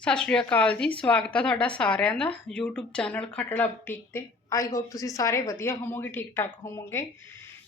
ਸਤਿ ਸ਼੍ਰੀ ਅਕਾਲ ਜੀ, ਸਵਾਗਤ ਹੈ ਤੁਹਾਡਾ ਸਾਰਿਆਂ ਦਾ YouTube ਚੈਨਲ ਖਟੜਾ ਬੁਟੀਕ ਤੇ। ਆਈ ਹੋਪ ਤੁਸੀਂ ਸਾਰੇ ਵਧੀਆ ਹੋਵੋਗੇ ਠੀਕ ਠਾਕ ਹੋਵੋਗੇ।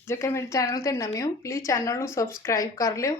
ਜੇਕਰ ਮੇਰੇ ਚੈਨਲ ਤੇ ਨਵੇਂ ਹੋ ਪਲੀਜ਼ ਚੈਨਲ ਨੂੰ ਸਬਸਕ੍ਰਾਈਬ ਕਰ ਲਿਓ।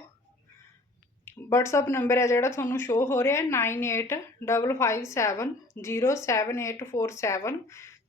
WhatsApp ਨੰਬਰ ਹੈ ਜਿਹੜਾ ਤੁਹਾਨੂੰ ਸ਼ੋ ਹੋ ਰਿਹਾ ਹੈ 9855707847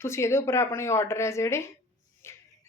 ਤੁਸੀਂ ਇਹਦੇ ਉੱਪਰ ਆਪਣੇ ਆਰਡਰ ਹੈ ਜਿਹੜੇ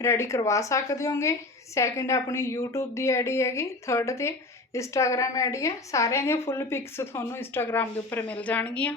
ਰੈਡੀ ਕਰਵਾ ਸਕਦੇ ਹੋਗੇ। ਸੈਕਿੰਡ ਆਪਣੀ YouTube ਦੀ ਆਈਡੀ ਹੈਗੀ। ਥਰਡ ਤੇ ਇੰਸਟਾਗ੍ਰam ਆਈਡੀ ਹੈ। ਸਾਰਿਆਂ ਦੀਆਂ ਫੁੱਲ ਪਿਕਸ ਤੁਹਾਨੂੰ ਇੰਸਟਾਗ੍ਰam ਦੇ ਉੱਪਰ ਮਿਲ ਜਾਣਗੀਆਂ।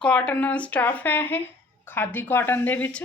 ਕਾਟਨ ਸਟਫ ਹੈ ਇਹ। ਖਾਦੀ ਕਾਟਨ ਦੇ ਵਿੱਚ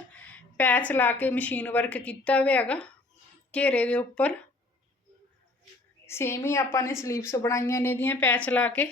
ਪੈਚ ਲਾ ਕੇ ਮਸ਼ੀਨ ਵਰਕ ਕੀਤਾ ਹੋਇਆ ਹੈਗਾ। ਘੇਰੇ ਦੇ ਉੱਪਰ। ਸੇਮ ਹੀ ਆਪਾਂ ਨੇ ਸਲੀਵਸ ਬਣਾਈਆਂ ਨੇ ਇਹਦੀਆਂ ਪੈਚ ਲਾ ਕੇ।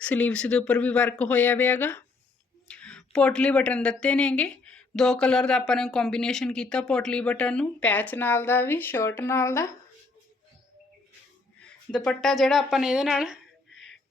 ਸਲੀਵਸ ਦੇ ਉੱਪਰ ਵੀ ਵਰਕ ਹੋਇਆ ਹੋਇਆ ਹੈਗਾ। ਪੋਟਲੀ ਬਟਨ ਦਿੱਤੇ ਨੇਗੇ। ਦੋ ਕਲਰ ਦਾ ਆਪਾਂ ਨੇ ਕੰਬੀਨੇਸ਼ਨ ਕੀਤਾ ਪੋਟਲੀ ਬਟਨ ਨੂੰ ਪੈਚ ਨਾਲ ਦਾ ਵੀ ਸ਼ਰਟ ਨਾਲ ਦਾ। ਦੁਪੱਟਾ ਜਿਹੜਾ ਆਪਾਂ ਨੇ ਇਹਦੇ ਨਾਲ,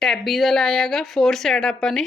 ਟੈਬੀ ਦਾ ਲਾਇਆ ਹੈਗਾ ਫੋਰ ਸਾਈਡ ਆਪਾਂ ਨੇ।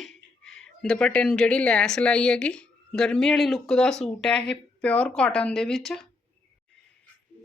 ਦੁਪੱਟੇ ਨੂੰ ਜਿਹੜੀ ਲੈਸ ਲਾਈ ਹੈਗੀ, ਗਰਮੀ ਵਾਲੀ ਲੁੱਕ ਦਾ ਸੂਟ ਹੈ ਇਹ ਪਿਓਰ ਕਾਟਨ ਦੇ ਵਿੱਚ।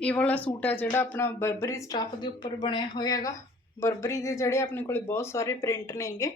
ਇਹ ਵਾਲਾ ਸੂਟ ਹੈ ਜਿਹੜਾ ਆਪਣਾ ਬਰਬਰੀ ਸਟਾਫ ਦੇ ਉੱਪਰ ਬਣਿਆ ਹੋਇਆ ਹੈਗਾ। ਬਰਬਰੀ ਦੇ ਜਿਹੜੇ ਆਪਣੇ ਕੋਲ ਬਹੁਤ ਸਾਰੇ ਪ੍ਰਿੰਟ ਨੇਗੇ।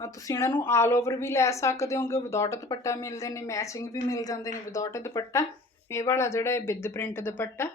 ਤੁਸੀਂ ਇਹਨਾਂ ਨੂੰ ਆਲ ਓਵਰ ਵੀ ਲੈ ਸਕਦੇ ਹੋਗੇ ਵਿਦਆਊਟ ਦੁਪੱਟਾ ਮਿਲਦੇ ਨੇ ਮੈਚਿੰਗ ਵੀ ਮਿਲ ਜਾਂਦੇ ਨੇ ਵਿਦਆਊਟ ਦੁਪੱਟਾ। ਇਹ ਵਾਲਾ ਜਿਹੜਾ ਹੈ ਵਿਦ ਪ੍ਰਿੰਟ ਦੁਪੱਟਾ।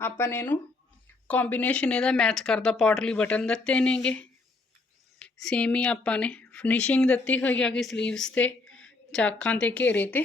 ਆਪਾਂ ਨੇ ਇਹਨੂੰ ਕੰਬੀਨੇਸ਼ਨ ਇਹਦਾ ਮੈਚ ਕਰਦਾ ਪੋਟਲੀ ਬਟਨ ਦਿੱਤੇ ਨੇਗੇ। ਸੇਮ ਹੀ ਆਪਾਂ ਨੇ ਫਿਨਿਸ਼ਿੰਗ ਦਿੱਤੀ ਹੋਈ ਹੈਗੀ ਸਲੀਵਸ ਤੇ, ਚਾਕਾਂ ਤੇ, ਘੇਰੇ ਤੇ।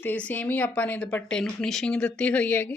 ਤੇ ਸੇਮ ਹੀ ਆਪਾਂ ਨੇ ਦੁਪੱਟੇ ਨੂੰ ਫਿਨਿਸ਼ਿੰਗ ਦਿੱਤੀ ਹੋਈ ਹੈਗੀ।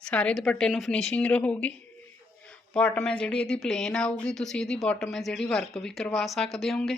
ਸਾਰੇ ਦੁਪੱਟੇ ਨੂੰ ਫਿਨਿਸ਼ਿੰਗ ਰਹੂਗੀ। ਬਾਟਮ ਹੈ ਜਿਹੜੀ ਇਹਦੀ ਪਲੇਨ ਆਊਗੀ, ਤੁਸੀਂ ਇਹਦੀ ਬਾਟਮ ਹੈ ਜਿਹੜੀ ਵਰਕ ਵੀ ਕਰਵਾ ਸਕਦੇ ਹੋਗੇ।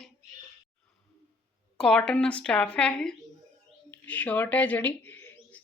ਕਾਟਨ ਸਟਾਫ ਹੈ ਇਹ। ਸ਼ਰਟ ਹੈ ਜਿਹੜੀ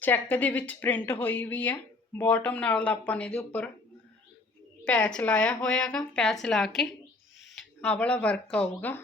ਚੈੱਕ ਦੇ ਵਿੱਚ ਪ੍ਰਿੰਟ ਹੋਈ ਵੀ ਹੈ। ਬਾਟਮ ਨਾਲ ਆਪਾਂ ਨੇ ਇਹਦੇ ਉੱਪਰ ਪੈਚ ਲਾਇਆ ਹੋਇਆ ਹੈਗਾ ਪੈਚ ਲਾ ਕੇ ਆਹ ਵਾਲਾ ਵਰਕ ਆਊਗਾ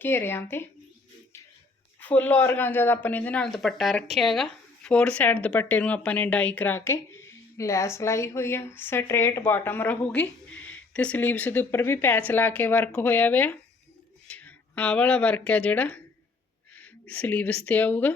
ਘੇਰਿਆਂ ਤੇ। ਫੁੱਲ ਔਰਗਾਂਜਾ ਦਾ ਆਪਾਂ ਨੇ ਇਹਦੇ ਨਾਲ ਦੁਪੱਟਾ ਰੱਖਿਆ ਹੈਗਾ। ਫੋਰ ਸਾਈਡ ਦੁਪੱਟੇ ਨੂੰ ਆਪਾਂ ਨੇ ਡਾਈ ਕਰਾ ਕੇ ਲੈਸ ਲਾਈ ਹੋਈ ਆ ਸਟ੍ਰੇਟ ਬਾਟਮ ਰਹੂਗੀ ਤੇ ਸਲੀਵਸ ਦੇ ਉੱਪਰ ਵੀ ਪੈਚ ਲਾ ਕੇ ਵਰਕ ਹੋਇਆ ਹੋਇਆ ਆਹ ਵਾਲਾ ਵਰਕ ਹੈ ਜਿਹੜਾ ਸਲੀਵਸ ਤੇ ਆਊਗਾ।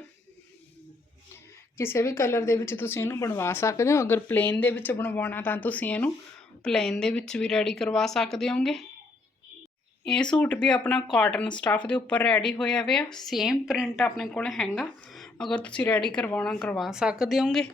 ਕਿਸੇ ਵੀ ਕਲਰ ਦੇ ਵਿੱਚ ਤੁਸੀਂ ਇਹਨੂੰ ਬਣਵਾ ਸਕਦੇ ਹੋ, ਅਗਰ ਪਲੇਨ ਦੇ ਵਿੱਚ ਬਣਵਾਉਣਾ ਤਾਂ ਤੁਸੀਂ ਇਹਨੂੰ ਪਲੇਨ ਦੇ ਵਿੱਚ ਵੀ ਰੈਡੀ ਕਰਵਾ ਸਕਦੇ ਹੋਗੇ ਇਹ ਸੂਟ ਵੀ ਆਪਣਾ ਕਾਟਨ ਸਟਫ ਦੇ ਉੱਪਰ ਰੈਡੀ ਹੋਇਆ ਹੋਇਆ ਸੇਮ ਪ੍ਰਿੰਟ ਆਪਣੇ ਕੋਲ ਹੈਗਾ। ਅਗਰ ਤੁਸੀਂ ਰੈਡੀ ਕਰਵਾਉਣਾ, ਕਰਵਾ ਸਕਦੇ ਹੋਗੇ।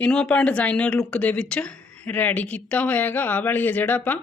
ਇਹਨੂੰ ਆਪਾਂ ਡਿਜ਼ਾਈਨਰ ਲੁੱਕ ਦੇ ਵਿੱਚ ਰੈਡੀ ਕੀਤਾ ਹੋਇਆ ਹੈਗਾ। ਆਹ ਵਾਲੀ ਹੈ ਜਿਹੜਾ ਆਪਾਂ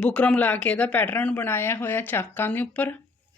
ਬੁਕਰਮ ਲਾ ਕੇ ਇਹਦਾ ਪੈਟਰਨ ਬਣਾਇਆ ਹੋਇਆ ਚਾਕਾਂ ਦੇ ਉੱਪਰ।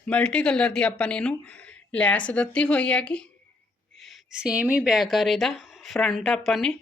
ਮਲਟੀ ਕਲਰ ਦੀ ਆਪਾਂ ਨੇ ਇਹਨੂੰ ਲੈਸ ਦਿੱਤੀ ਹੋਈ ਹੈਗੀ। ਸੇਮ ਹੀ ਬੈਕ ਆ ਇਹਦਾ। ਫਰੰਟ ਆਪਾਂ ਨੇ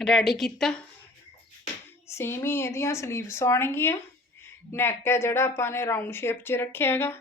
ਰੈਡੀ ਕੀਤਾ। ਸੇਮ ਹੀ ਇਹਦੀਆਂ ਸਲੀਵਸ ਆਉਣਗੀਆਂ। ਨੈਕ ਹੈ ਜਿਹੜਾ ਆਪਾਂ ਨੇ ਰਾਉਂਡ ਸ਼ੇਪ 'ਚ ਰੱਖਿਆ ਹੈਗਾ।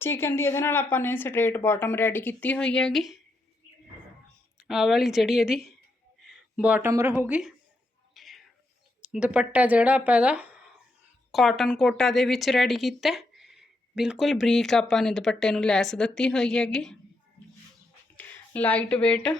ਚਿਕਨ ਦੀ ਇਹਦੇ ਨਾਲ ਆਪਾਂ ਨੇ ਸਟ੍ਰੇਟ ਬਾਟਮ ਰੈਡੀ ਕੀਤੀ ਹੋਈ ਹੈਗੀ। ਆ ਵਾਲੀ ਜਿਹੜੀ ਇਹਦੀ ਬਾਟਮ ਰਹੂਗੀ ਦੁਪੱਟਾ ਜਿਹੜਾ ਆਪਾਂ ਇਹਦਾ ਕਾਟਨ ਕੋਟਾ ਦੇ ਵਿੱਚ ਰੈਡੀ ਕੀਤਾ। ਬਿਲਕੁਲ ਬਰੀਕ ਆਪਾਂ ਨੇ ਦੁਪੱਟੇ ਨੂੰ ਲੈਸ ਦਿੱਤੀ ਹੋਈ ਹੈਗੀ। ਲਾਈਟ weight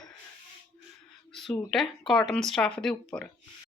ਸੂਟ ਹੈ ਕਾਟਨ ਸਟਫ ਦੇ ਉੱਪਰ।